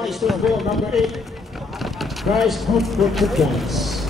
Price to goal, number 8. Price good for two points.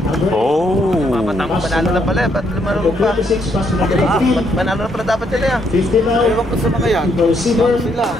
Number eight. Oh. Tama, panalo na pala. Ba't Number marunong pa? 26, pass to number Ah, 15. Panalo na pala dapat sila yan. 15 now. Ewan ko sa mga yan. To the receiver,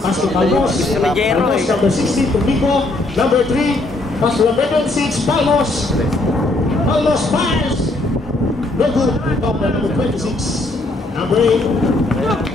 pass to Palmos. Jero, Palmos, eh. number 16 to Vico. Number 3, pass to number 26, Palmos. Palmos fires. No good. Number number 26. Number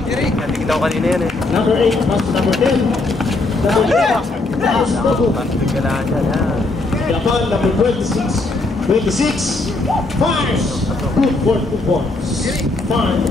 8. Natigil ako kanina yan eh. Number 8, pass to number 10. Number 10, pass no good. Biglaan yan. yan. Japan, number 26. 26, fires. Good for two points. Five.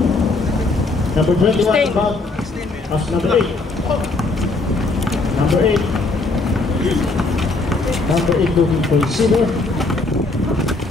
Number 21, Bob. Pass to number 8. Number 8. Number 8 looking for receiver.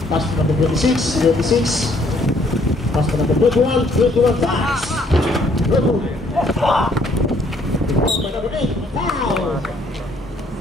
Pass to number 26. 26. Pass to number 21. 21 fires. Good move. Foul by number 8. Foul.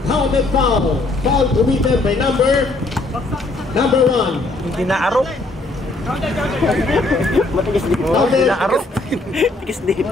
Helmet foul. Foul committed by number number 1. Hindi na arok. Matigas din. Oh, hindi na arok. Tigas din.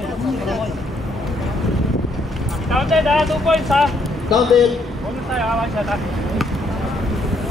Counted ha, 2 points ha. Counted. Huwag na tayo, awan siya ha.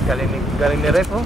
Galing, ni- galing ni Rep oh.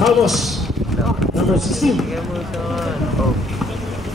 Ramos. Number 16. Bigyan mo ito. Oh.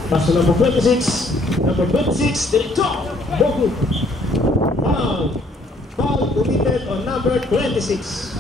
Pass to number 26. Number 26, Director. Bogu. Foul. Foul committed on number 26.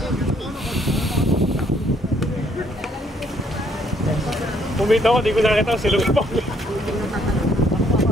Pumito ako, di ko nakita ang silong po.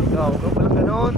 Ikaw, huwag ka palang ganun.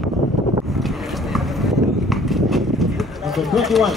Number 21.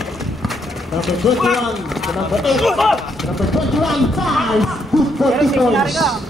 Number 21 to number 8. Number 21, 5. Good for points.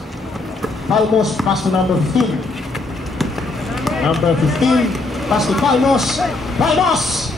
Palmos pass to number 15. Number 15, pass to Palmos. Palmos!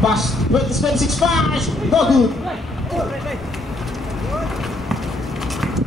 Pass 26 fires. No good.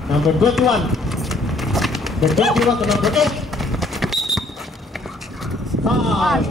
Number 21. The 21 to number 8. Foul.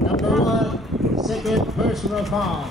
Number one, second personal foul.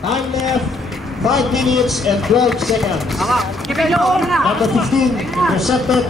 Time left, 5 minutes and 12 seconds. Number 15, intercepted.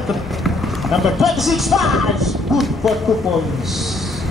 Number 26, fouls. Good for two points.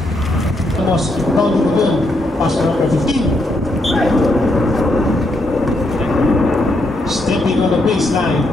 Thomas counting again. Pass to number 15. Stepping on the baseline.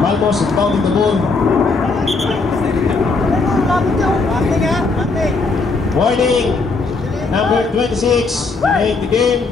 Palmos counting the ball. Warning! Number 26, made the game.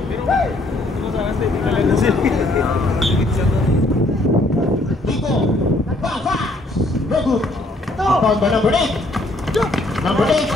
Foul. No good. Foul by number 8. Number 8.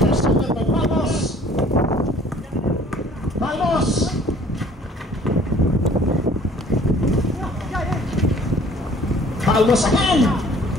Intercepted by Palmos. Palmos. Palmos again.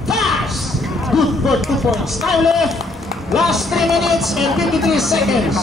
Pass. Good for two points. Time left. Last 3 minutes and 53 seconds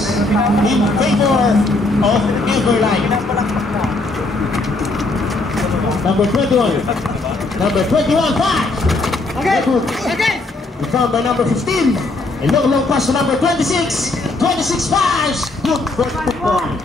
in favor of Everlight. Number 21. Number 21, five. Okay. Good. Okay. Found by number 15. A long, long pass to number 26. 26 fives. Good for two points.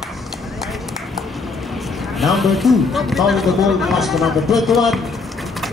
Number 2. Found the ball pass to number 21.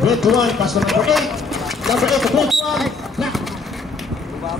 21 pass to number 8. Number 8 to 21.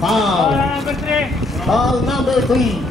Foul. Number 3. Foul number 3.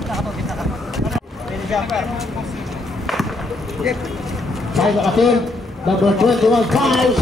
Foul nakatid. Number 21 fouls.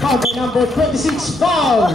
Foul by number 26 foul.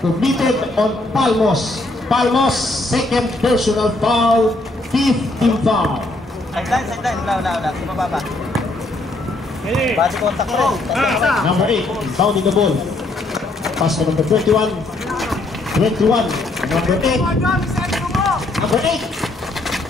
Committed on Palmos. Palmos second personal foul. Fifth team foul. Sideline, sideline. Wala, wala, wala. Sumaba ba? Body contact. Number 8, bounding the ball. Pass to number 21. 21. Number 8. Number 8.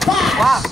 Pass!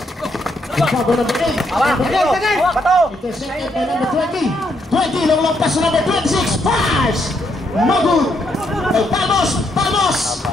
Number 8. Number 8. Bato! Intercepted by number 20. 20, long long pass to number 26. Pass! Kay Palmos. Palmos.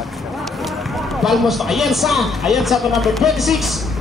Palmos to Ayensa. Ayensa to number 26.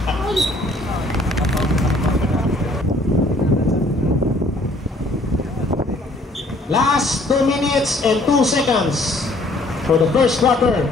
Last 2 minutes and 2 seconds for the first slapper.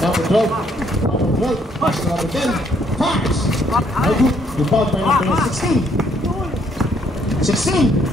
Number 12, number 12, pass to number 10, pass! No good, the ball by number 16. 16!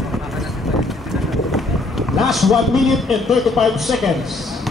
Last 1 minute and 35 seconds.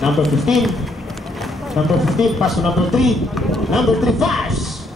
Number 15, Number 15. Pass to number 3. Number 3 fires.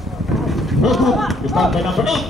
No good. Rebound by number 8.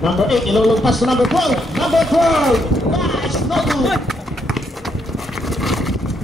Number 8. Ilolong pass to number 12. Number 12. Fires. No good.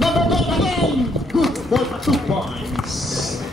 Number 8 again. Good for 2 points.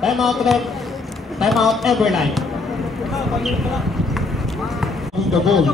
Time out rep. Time out Everline. The ball.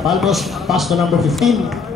Palmos pass to number 15.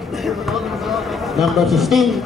Number 15.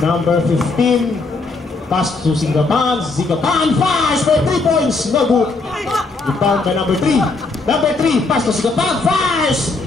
Number 15. Pass to Singapan. Singapan fires for 3 points. No good. Rebound by number 3. Number 3. Pass to Singapan. Fires.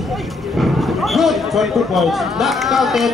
Good for 2 points. Not counted.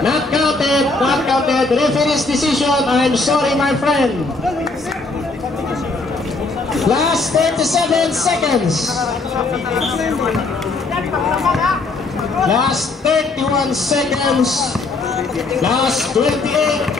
Not counted, not counted. Referee's decision. I'm sorry, my friend. Last 37 seconds. Last 31 seconds. Last 28.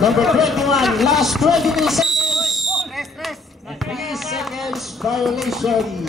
Number 21. Last 23 seconds. 3 seconds violation.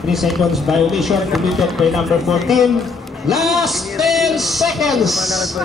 3 seconds violation committed by number 14. Last 10 seconds. 9,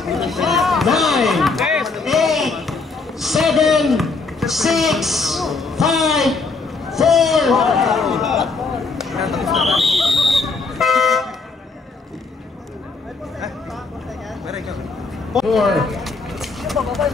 8, 7, 6, 5, 4.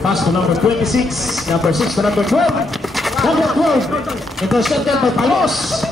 Pass to number 26. Number 6 to number 12. Number 12. Intercepted by Palos.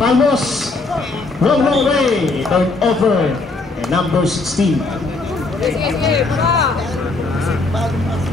Palmos, wrong, wrong way, turn over, number 16.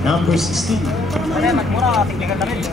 Number 16.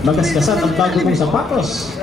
Magaskasan ang bago kong sapatos.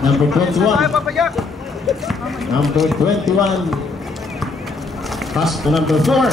Number 21. Number 21. Pass to number 4.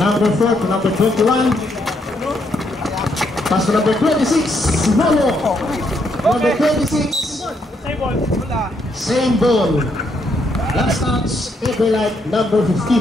Number 4 to number 21. Pass to number 26. Molo. Number 26. Same ball. Same ball. Last touch, Everlight, number 15.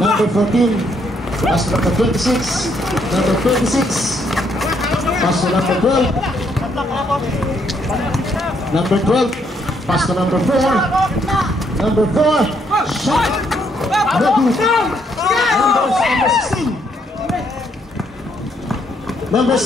Number 14. Pass number 26. Number 26. Pass number 12. Number 12. Pass to number 4. Number 4. Shot. No good. Number,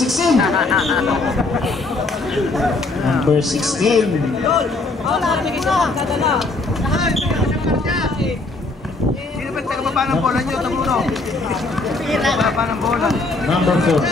number 16. Number 16. Number 16. Sino ba taga ng bola nyo? Tamuno. Baba ng bola. Number 4.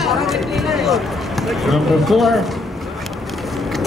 Number 4.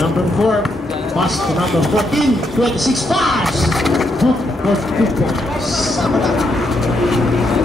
Number 4. Pass to number 14. 26 pass. Good for two points.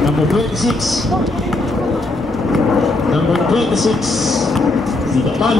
Number 26. Number 26. Zigapan.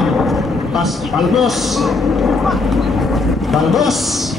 Pass Palmos. Palmos.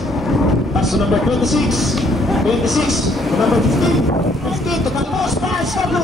Pass to number 26. 26 to number 15. 15 to Palmos. Pass. Pablo.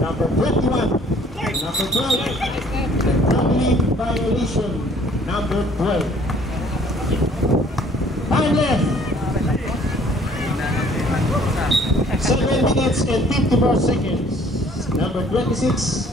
Number 21. Number 12. Traveling violation. Number 12. Time left. 7 minutes and 54 seconds. Number 26.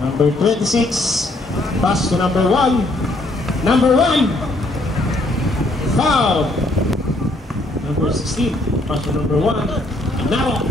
Number 26. Pass to number 1. Number 1. Foul. Number 16. Pass to number 1. Naro.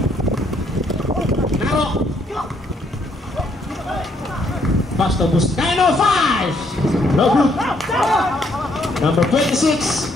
Naro. Pass to Buscano. 5. No good. Number 26.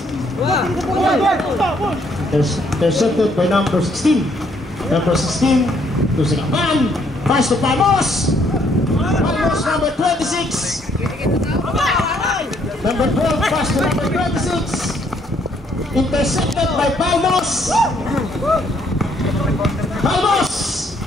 There's intercepted by number 16. Number 16 to Singapan. Pass to Palmos. Number 26. Number 12 pass to number 26. Intercepted by Palmos. Palmos.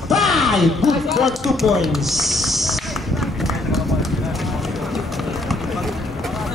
Tie. Good for two points.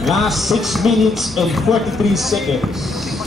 Last 6 minutes and 43 seconds.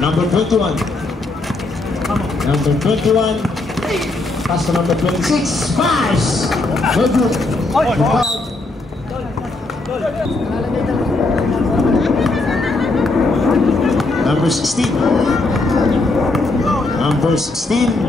Number 21. Number 21. To number 26. Pass. No good. Number 16. Number 16.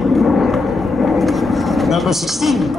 Number 16.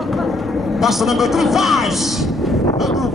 Pass to number 3. Pass. No good.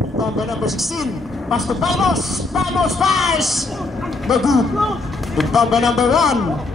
Rebound number 16. Pass to Palmos. Palmos. No good. Rebound number 1.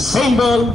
Same ball.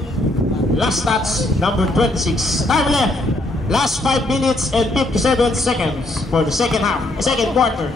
Last touch, number 26. Time left. Last 5 minutes and 57 seconds for the second half, second quarter.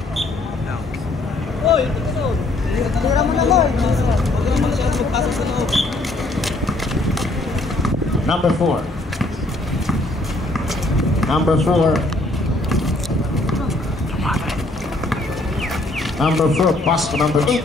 Number 4. Number 4. Number 4, pass to number 8.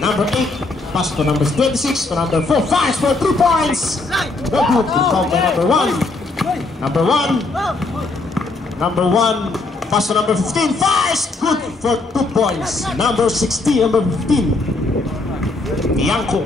Number 8, pass to number 26 to number 4. Fires for 3 points. No good. Foul by number 1. Number 1. Number 1, pass to number 15. Fires. Good for 2 points. Number 16, number 15. Bianco.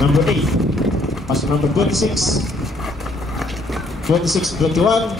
Number 8. Pass to number 26. 26, 21.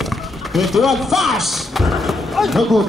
21, fast! No good.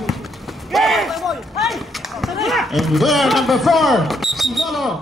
And there, number 4. Simolo.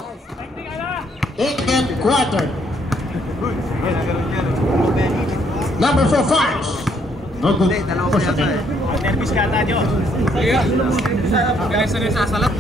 Second quarter. Number 4, fast. No good. First attempt. Nervous ka ata, Diyos. Guys, ano yung sasalap?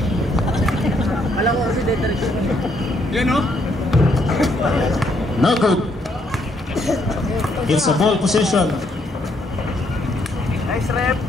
Alam ko kasi dito. Yan, no? No good. It's a ball possession. Nice rep.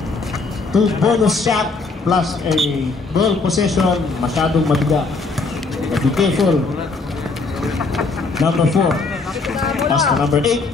Two bonus shot plus a ball possession. Masyadong mabigat. But be careful. Number four. Pass to number eight.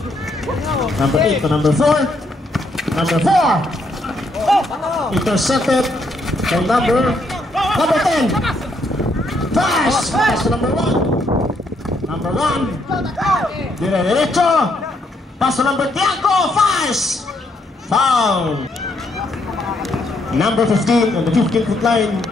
Number eight to number four. Number four. Intercepted by number number ten. Pass. Pass to number one. Number one. Dire derecho. Pass to number Tiago. Fast. Foul. Number 15 on the 15 foot line.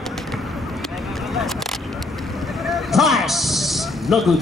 Pass. No good.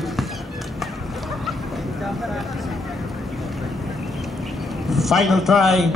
Final try.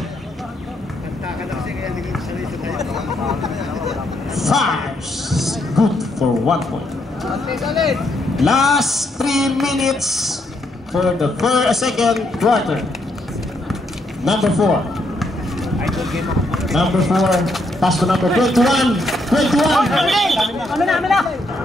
Fires. Good for one point. Last three minutes for the first, second quarter. Number four. Number four. Pass to number 21. 21.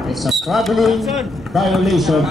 It's a traveling violation.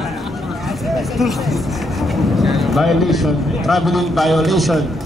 Violation. Traveling violation.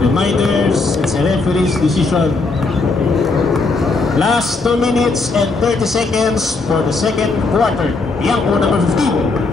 Reminders, it's a referee's decision. Last 2 minutes and 30 seconds for the second quarter. Bianco, number 15.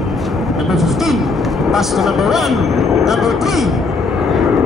Number 15, pass to number 1. Number 3.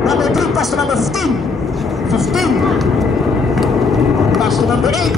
Number 3, pass to number 15. 15. Pass to number 8.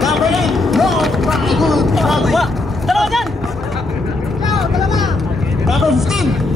Number 8. No, very good. Dalawa. Dalawa dyan! Dalawa! Number 15.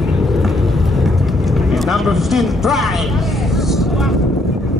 Number 15, tries.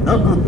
No good.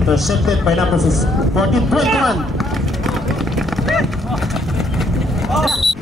Intercepted by number 15. 14, 21.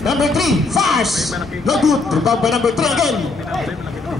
Number 3, fast. No good. Rebound by number 3 again.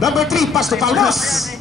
Number 3, pass to Palmos.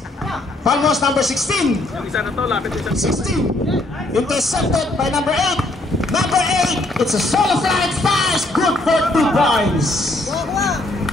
Palmos, number 16. 16. Intercepted by number 8. Number 8, it's a solo flight fast. Good for 2 points.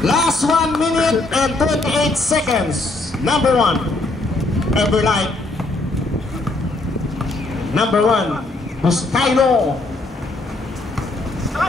Last 1 minute and 28 seconds. Number 1, Everlight. Number 1, Buscaino.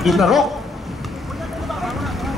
In the rock.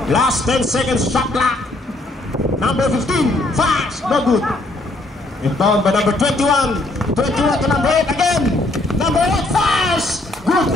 Last 10 seconds, shot clock. Number 15, fast, no good. Inbound by number 21. 21 to number 8 again. Number 8, fast. Good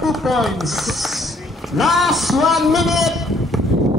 2 points. Last 1 minute.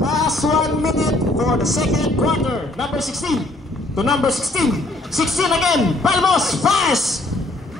Last 1 minute for the second quarter. Number 16 to number 16. 16 again. Palmos, fast.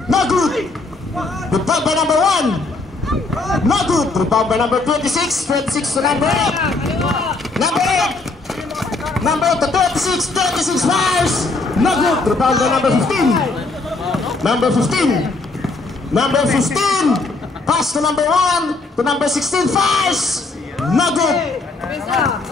No good. Rebound by number 1. No good. Rebound by number 26. 26 to number 8. Number 8. Number 8 to 26, 26 fires. Good. Rebound by number 15. Number 15. Number 15. Pass to number 1. To number 16 fires. No good.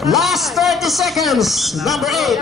Last 30 seconds. Number 8.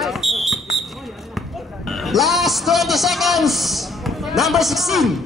Last 20 seconds. Number 16.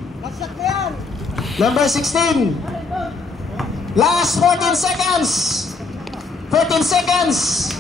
Number 16. Last 14 seconds. 14 seconds.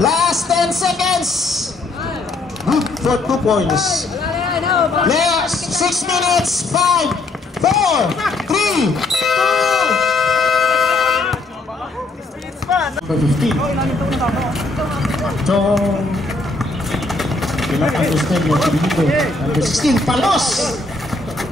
Last 10 seconds. Good for two points. Next, 6 minutes. 5, 4, 3, 2. Number 15. Chong. Kailangan understand yung. Number 16, Palmos.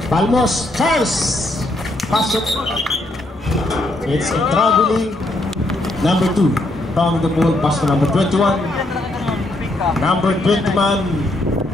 Palmos, Charles. It's a traveling. Number 2, found the ball, pass number 21. Number 21,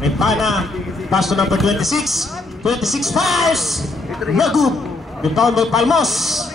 Mentana, pass to number 26. 26 fires. Good. Rebound by Palmos.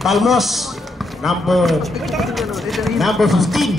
Palmos, number number 15.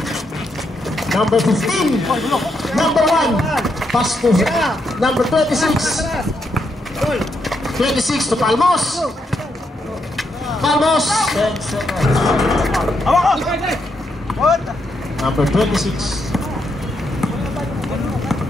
Number 15. Number 1. Pass to number 26. 26 to Palmos. Palmos. Number 26.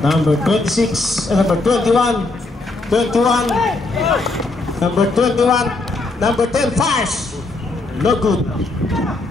Number 26. uh, Number 21. 21. Number 21. Number 10. Fires. No good.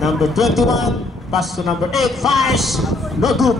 Number 21. Pass to number 8. Fires. No good.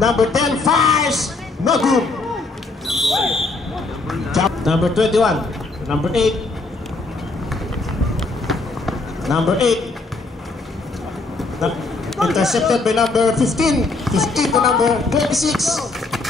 Number 10. Fires. No good. Number 21. Number 8. Number 8. Na- Intercepted by number 15. 15 to number 26.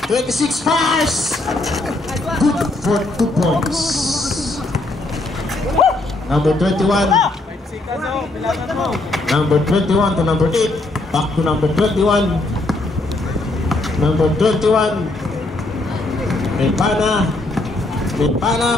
26 fires. Good for two points. Number 21. Number 21 to number 8. Back to number 21. Number 21. Mempana. Mempana.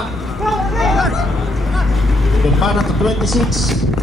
Mempana to 26.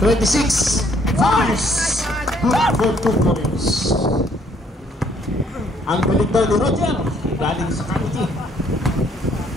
26. Fires. Good for two points. Ang ni Roger. Galing sa.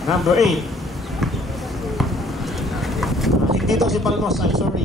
Number 8. Hindi si Palmos. I'm sorry.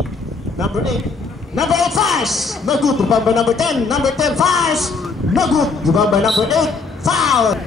Number 8. Number 8 fires. No good. Number 10. Number 10 fires. No good. Number 8. Foul.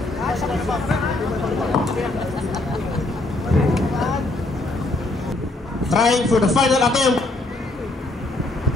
Trying for the final attempt.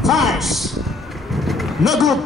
Fires. No good.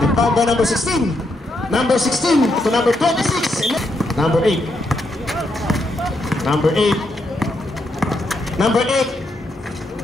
Rebound by number 16. Number 16 to number 26. Number 8. Number 8. Number 8.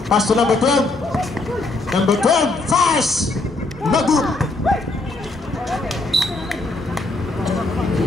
Pass to number 12. Number 12. Fires. No good.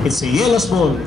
It's a yellow ball.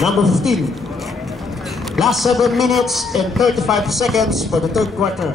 Number 15. Last 7 minutes and 35 seconds for the third quarter.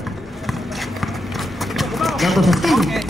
Number 15.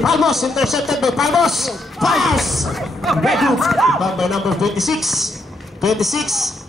Palmos intercepted by Palmos. Very good. Back by number 26. 26.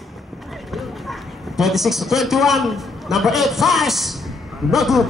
26 to 21. Number 8 fires. No good.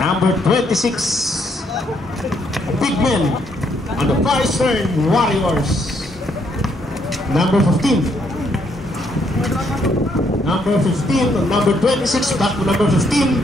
Number 26. Big men on the eastern Warriors. Number 15. Number 15 to number 26, back to number 15.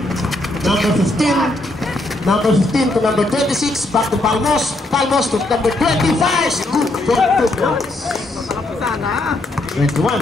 Number 15. Number 15 to number 26, back to Palmos. Palmos to number 25. Good for two points. 21.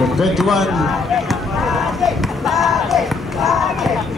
Number 21.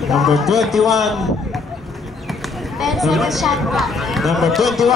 Number 21. Number 21.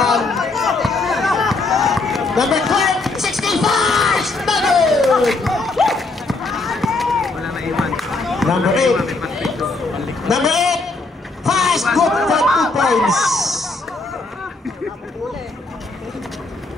Number 12, 65! Good! Number 8. Number 8. Pass. Good for two points.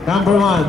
Number 1.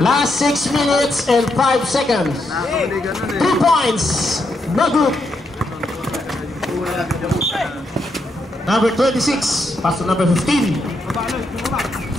Last 6 minutes and 5 seconds. 2 points. Good. Number 26. Pass to number 15.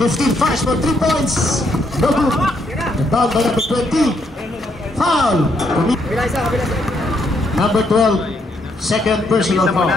15 fires for three points. No good. Rebound by number 20. Foul. Number 12. Second personal foul.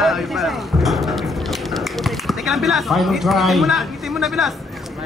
Teka lang, Bilas. Final try. Hitin mo na, Bilas.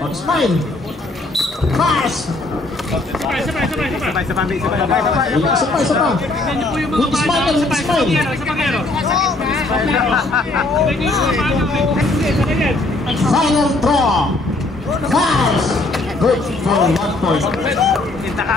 On smile. Pass. Sabay, sabay, sabay, sabay. Sabay, sabay, sabay, sabay, sabay. Isa pa, isa pa. Tignan niyo po yung mga bata. Sabay, sabay, sabay, sabay. Sabay, sabay. Final agad.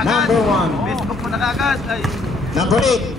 Number one. Number 8.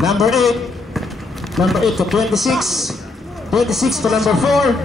Number 8. Number 8 to 26. 26 to number 4.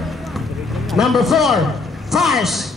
Number 4. Fires.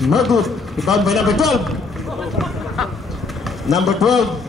No good. Rebound by number 12. Number 12.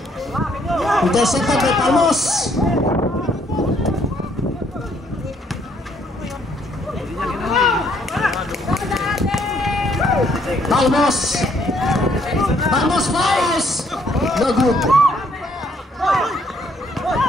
Intercepted by Palmos. Palmos. Palmos fires.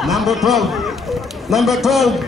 Number 12. Number 12.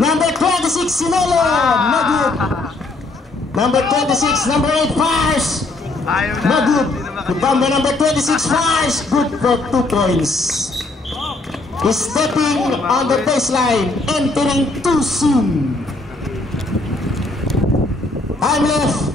Number 26, Sinolo. No good. Number 26, number 8, fires. No good. Rebound by number 26, fires. Good for two points. He's stepping on the baseline, entering too soon. Time left.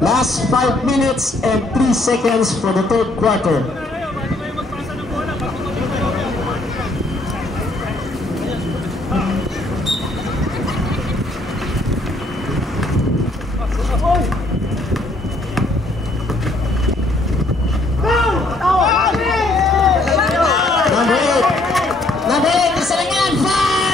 Last 5 minutes and 3 seconds for the third quarter.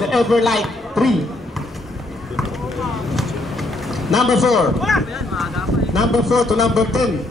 The Everlight 3. Number 4. Number 4 to number 10.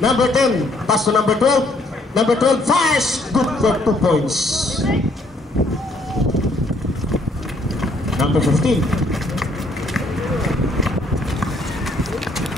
Number 10, pass to number 12. Number 12, fires! Good for 2 points. Number 15.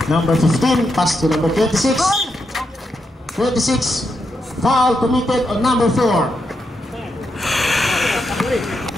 Number 15, pass to number 26. 26, foul committed on number 4.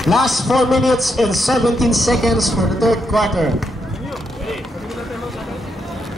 Last 4 minutes and 17 seconds for the third quarter.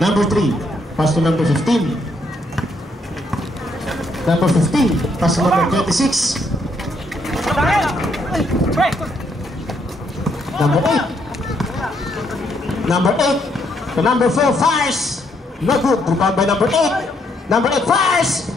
Number 3, pass to number 15. Number 15, pass to number 26. Number 8. Number 8 to number 4 fires. No good. Rebound by number 8. Number 8 fires.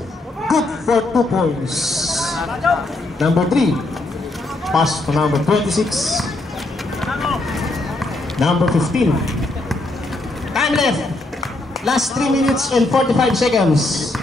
Good for 2 points. Number 3. Pass to number 26. Number 15. Time left. Last 3 minutes and 45 seconds.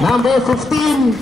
Number 15.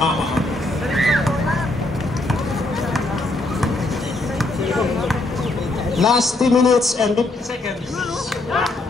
Ah. Last 3 minutes and 50 seconds.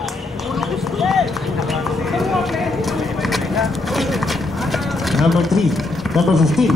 Number 3, number 15.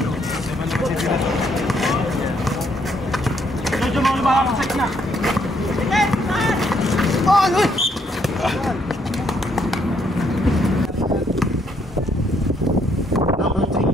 Number 3.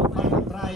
Final try.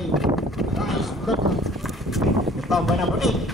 By number 8.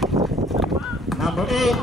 Number 8.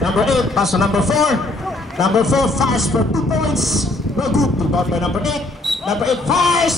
Number 8, pass number 4. Number 4, fires for 2 points. Good. Rebound by number 8. Number 8, fires.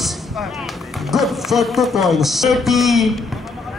Good for 2 points. 30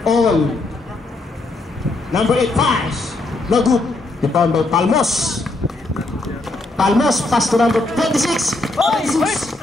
all. Number 8, fires. No good. Rebound by Palmos. Palmos, pass to number 26. 26.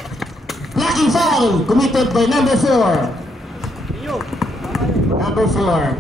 Blocking foul committed by number 4. Number 4.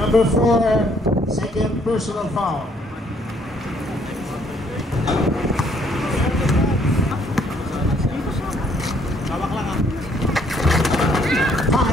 Number 4, second personal foul.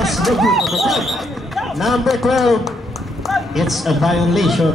Pass the number 12. Number 12, it's a violation.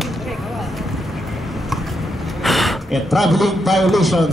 A traveling violation.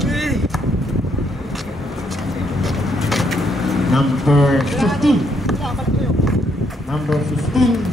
Number 15. Number 15.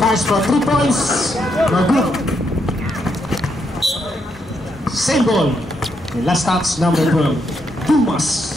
Fires for three points. Good. Same ball. Last touch, number 12. Dumas.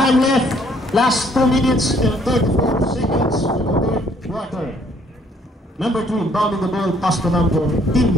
Time left. Last 2 minutes and 34 seconds for the quarter. Number 3, bounding the ball, pass to number 15.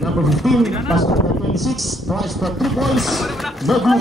Number 15, pass to number 26. Tries for 3 points. No good.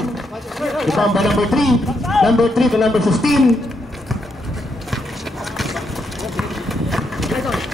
Rebound by number 3. Number 3 to number 15.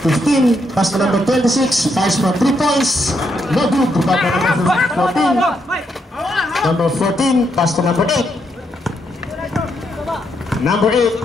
15, pass to number 26, fires for 3 points, no good, number 14, number 14, pass to number 8, number 8,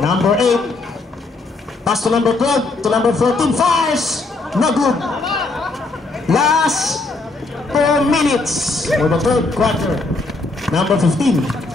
number 8, pass to number 12, to number 14, fires, no good, last 4 minutes. For the third quarter, number 15,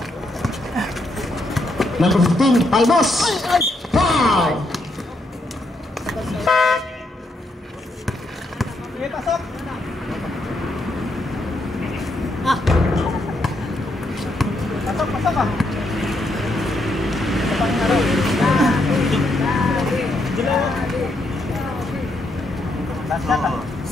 Number 15, Palmos. Pasok,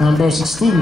Number 16.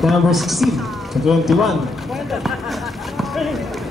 Number 16. to 21.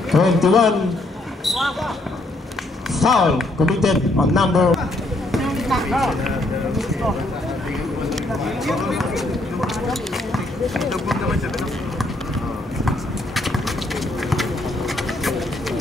21. Foul committed on number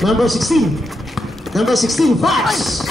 Number 16. Number 16, Fox.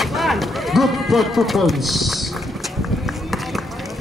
Good for two points.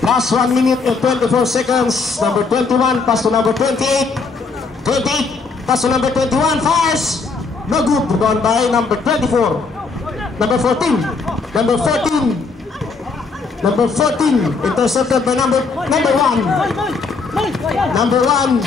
Last 1 minute and 24 seconds. Number 21, pass to number 28. 28, pass to number 21, fires. No good, rebound by number 24. Number 14. Number 14. Number 14, intercepted by number number 1. Number 1,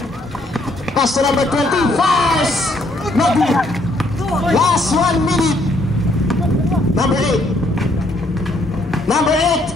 pass to number 20, fires. No good. Last 1 minute. Number 8. Number 8,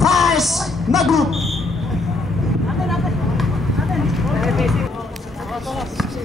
fires.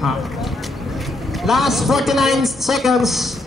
Ah. Last 49 seconds.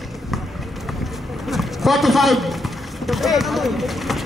45.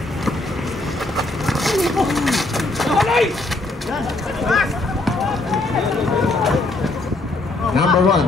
Number one.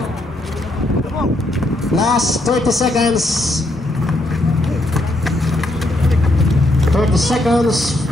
Last 30 seconds. 30 seconds.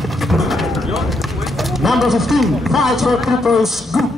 Number 15. Five for Clippers. Good.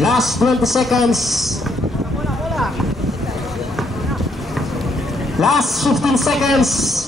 Last 20 seconds. Last 15 seconds.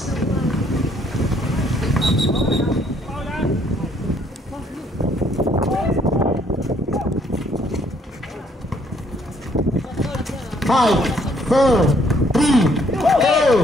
Five, four, three, two,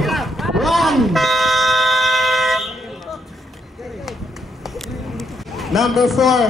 one. Number four,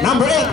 number eight.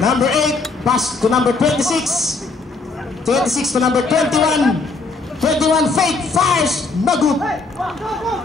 Number eight, pass to number 26. 26 to number 21. 21 fake fires, no good.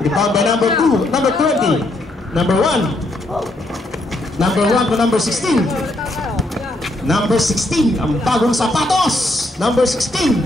Rebound by number two, number 20. Number one. Number one to number 16. Number 16, ang bagong sapatos. Number 16,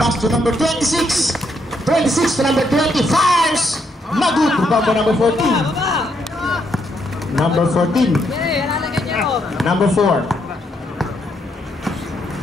pass to number 26. 26 to number 20, fires. No good. Rebound number 14. Number 14. Number 4.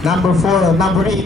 Number 4 and number 8.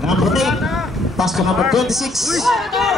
Number 8. Pass to number 26.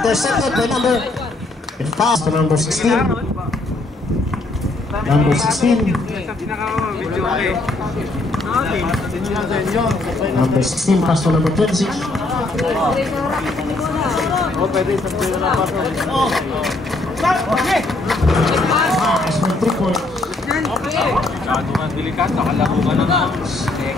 Intercepted by number. Pass to number 16. Number 16. Number 16 pass number 26. Pass for 3 points.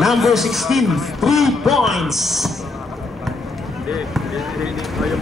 Number 16, 3 points.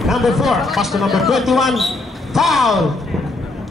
Number 4, pass to number 21. Foul.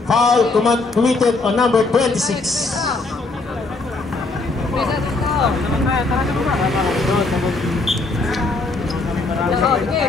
Foul committed on number 26.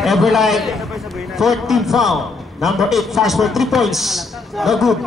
Everlight, 14 foul. Number 8 fires for 3 points. No good.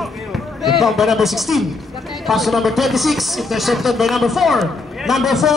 Rebound by number 16. Pass to number 26. Intercepted by number 4. Number 4.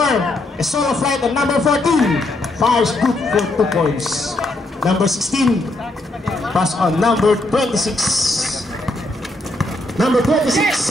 A solo flight on number 14. Fires good for 2 points. Number 16. Pass on number 26. Number 26.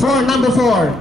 For number 4.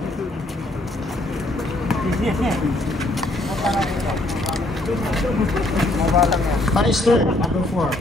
Meister, number 4.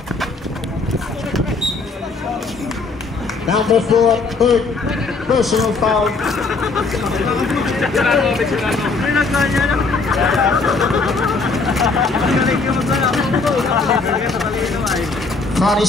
Number 4, third personal foul.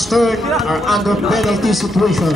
Third are under penalty situation.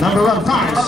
Number 1, Paris.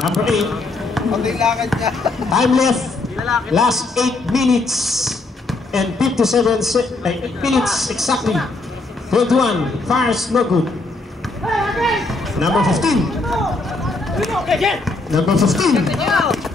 Number 8, Konting lakad niya. Time left, last 8 minutes and 57 se- ay, 8 minutes exactly. 21, fires no good. Number 15. Number 15.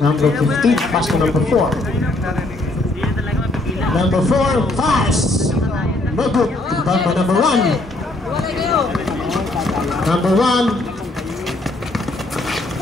Number 15, pass to number 4. Number 4, fires. No good. Number 1. Number 1.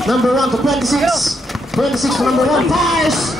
Number 1 to 26. 26 to number 1, fires.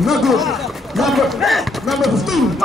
No good. Number, number 15.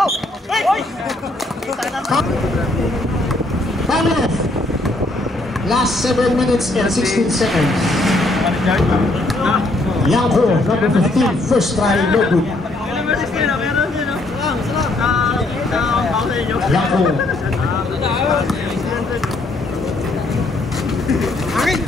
Last 7 minutes and 16 seconds. Yanko, number 15, first try, no good. Yanko.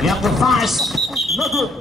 Yanko fires, no good.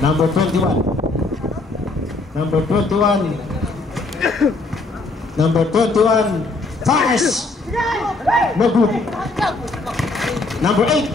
Number 21. Number 21. Number 21. Fires. No good. Number 8.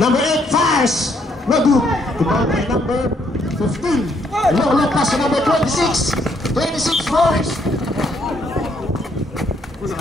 Number 8 fires. No good. Rebound by number 15. Low low pass to number 26. 26 fires.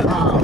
Wow.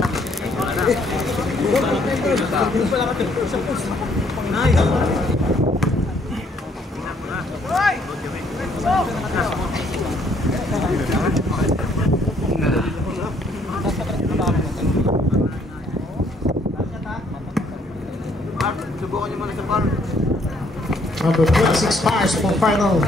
Number 26 fires for final.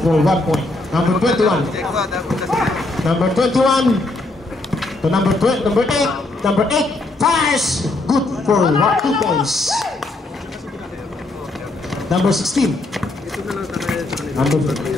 For one point. Number 21. Number 21 to number 20, number 8. Number 8 fires. Good for one, two points. Number 16. Number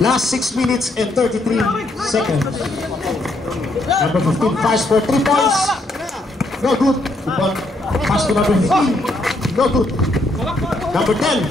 Last 6 minutes and 33 seconds. Number 15 fires for 3 points. No good. Pass to number 15. No good. Number 10.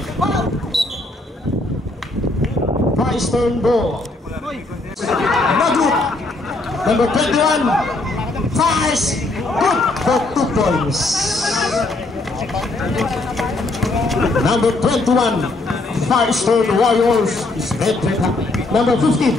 Vice turn ball. No good. Number 21. Fires. Good for 2 points. Number 21. Vice turn Warriors is dead. Number 15.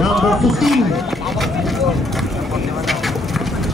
Number 15.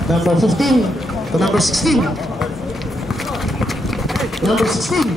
Number 15 to number 16. Number 16.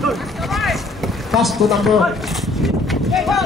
Pass to number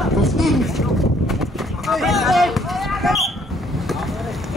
15.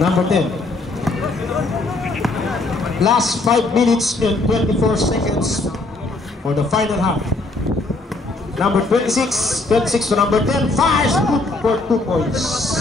Number 10. Last 5 minutes and 24 seconds for the final half. Number 26, 26 to number 10, fires good for 2 points.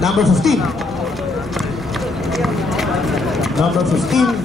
Number 15. Number 15,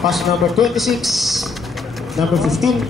pass number 26. Number 15,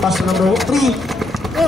pass number 3.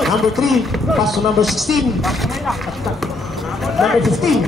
Number 3, pass number 16. Number 15.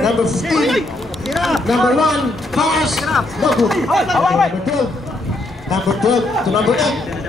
Number 15. Number 1, pass. Number 12. Number 12 to number 8.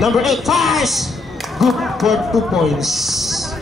Number 8, pass. Good for 2 points.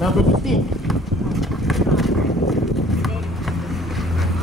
Number 15.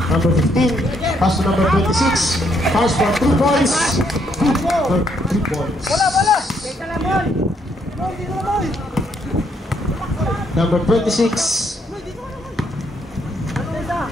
Number 15. Pass to number 26. Pass for 3 points. Good for 3 points. Number 26.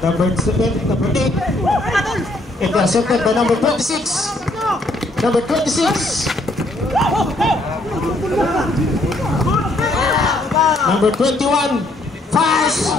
Number 7, number 8. Intercepted by number 26. Number 26. Number 21. Pass.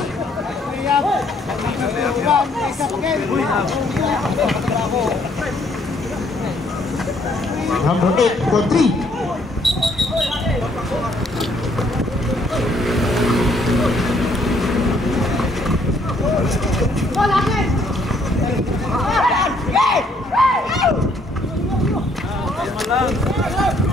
Number 8 for 3.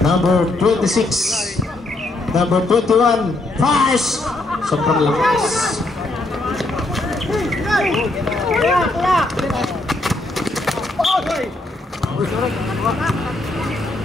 Number 26. Number 21. Pass. Sobrang lakas.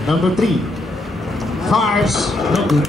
Number 3. Fires. No good.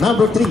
Number 3.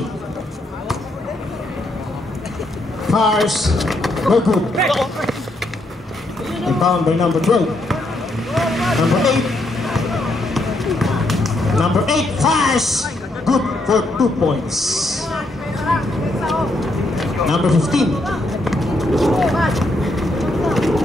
Fires. No good. Rebound by number 12. Number 8. Number 8 fires. Good for 2 points. Number 15.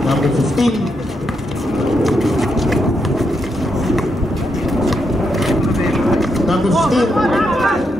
Number 15. Number 15.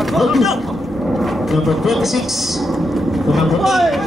Number 26 to number 8.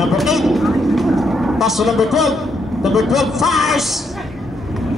Number 8. Pass to number 12. Number 12 fires.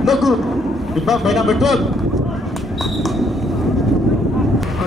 No good. Rebound by number 12.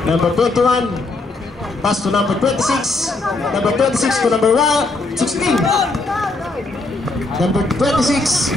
Number 21. Pass to number 26. Number 26 to number one- 16. Number 26.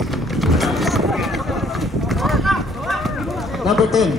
Number 10.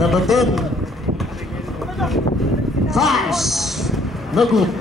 Number 10. Fires. No good.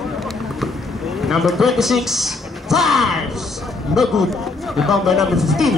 Number 26. Fires. No good. Rebound by number 15.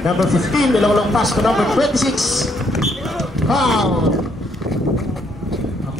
Number 15. Dalawang pass to number 26. Foul.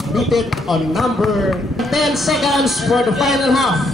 Completed on number 10 seconds for the final half.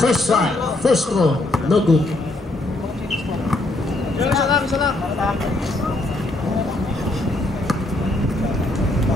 First try. First throw. No good.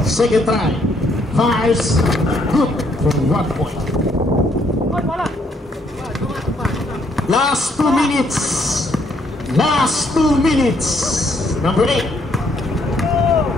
Second try. Fires. Good for one point. Last two minutes. Last two minutes. Number eight.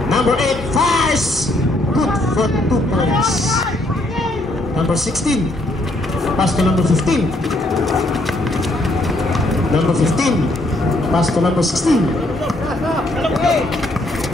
Number eight fires. Good for two points. Number 16. Pass to number 15. Number 15. Pass to number 16.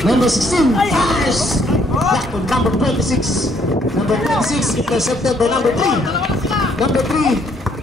Number 16 fires. Back to number 26. Number 26 intercepted by number 3. Number 3.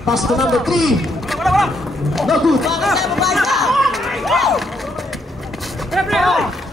Pass to number 3. No good.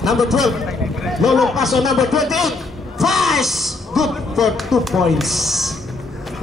Number 12. No long pass on number 28. Fires. Good for two points.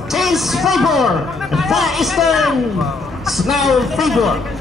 Change favor. The Far Eastern is now in favor.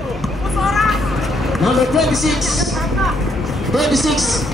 Number 26. 26.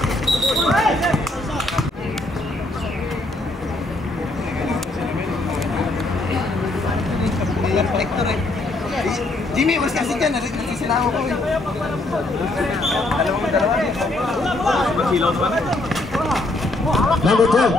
Jimmy, mas kasi ka, nasisinaw ko eh. Dalawa mo, dalawa dito. Masilaw pa na. Number 12.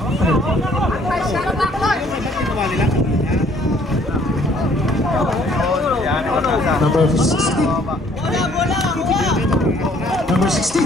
Ang try siya na lang. Ang try siya na lang. Number 16. Number 16.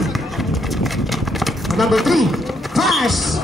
Number 3. Pass.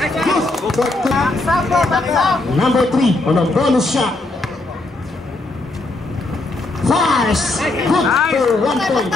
Number 3 on a bonus shot. Pass. Good for one point.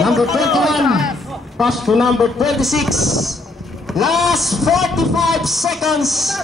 Number 21. Pass to number 26. Last 45 seconds.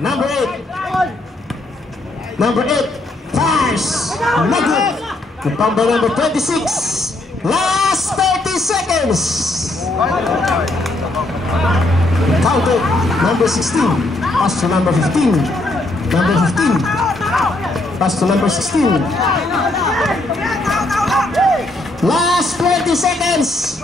Number 8. Number 8. Pass. No good. The number number 26. Last 30 seconds. Counted. Number 16. Pass to number 15. Number 15. Pass to number 16. Last 20 seconds.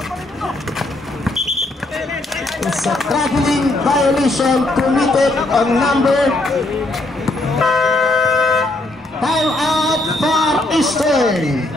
It's a traveling violation committed on number. Out Eastern.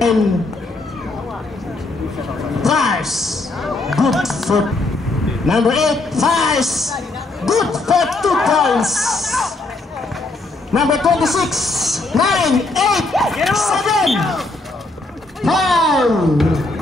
And Fires. Good for number 8. Fires. Good for 2 points. Number 26, 9, 8, 7, 5.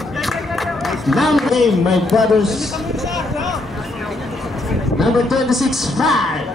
Number game, my brothers. Number 26, 5.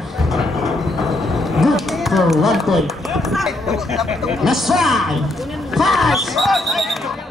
Good for one point. Let's try. Five.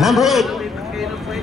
Number 8.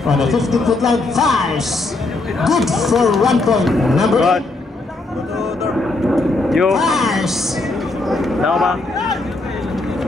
On the 15 foot line, fires. Good for one point. Number 8. Yo, Fires. tama?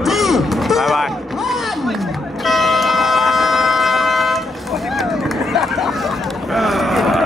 Two, one.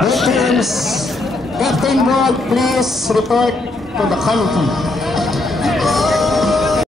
Veterans, Captain Ball, please report to the committee.